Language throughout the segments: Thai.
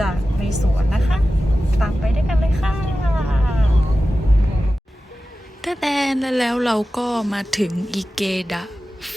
จากในสวนนะคะ ตามไปด้วยกันเลยค่ะถ้าแดนแล้วเราก็มาถึงอิเกดะ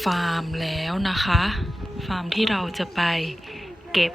ฟาร์มแล้วนะคะ ฟาร์มที่เราจะไปเก็บ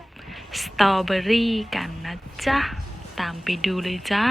สตรอเบอรี่กันนะจ๊ะ ตามไปดูเลยจ้า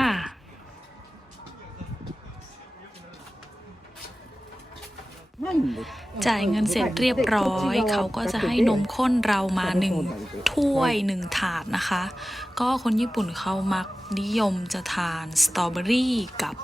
จ่ายเงินเสร็จเรียบร้อย เขาก็จะให้นมข้นเรามาหนึ่งถ้วยหนึ่งถาดนะคะ ก็คนญี่ปุ่นเขามักนิยมจะทานสตรอเบอรี่กับ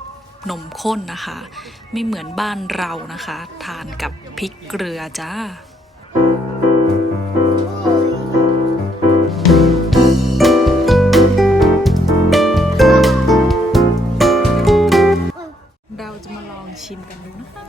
นมข้นนะคะ ไม่เหมือนบ้านเรานะคะ ทานกับพริกเกลือจ้าเราจะมาลองชิมกันดูนะคะ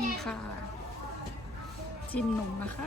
นี่ค่ะ จิ้มนมนะคะ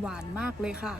หวานมากเลยค่ะ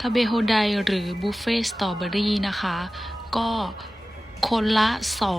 ทาเบโฮไดหรือบุฟเฟ่สตรอเบอรี่นะคะ ก็ คนละ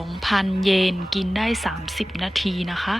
2,000 เยน กินได้ 30 นาทีนะคะ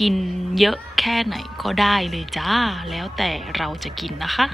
กินเยอะแค่ไหนก็ได้เลยจ้า แล้วแต่เราจะกินนะคะ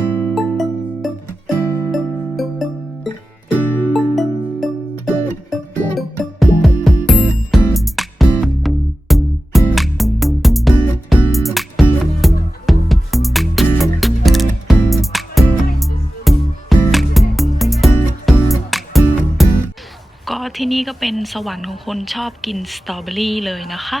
ก็ที่นี่ก็เป็นสวรรค์ของคนชอบกินสตรอเบอรี่เลยนะคะ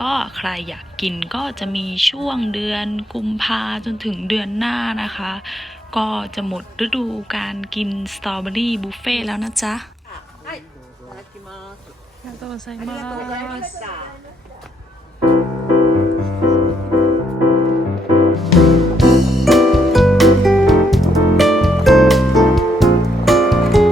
ก็ใครอยากกินก็จะมีช่วงเดือนกุมภาจนถึงเดือนหน้านะคะ ก็จะหมดฤดูการกินสตรอเบอรี่บุฟเฟ่ต์แล้วนะจ๊ะ はい、いただきます。ありがとうございありがとうございまました。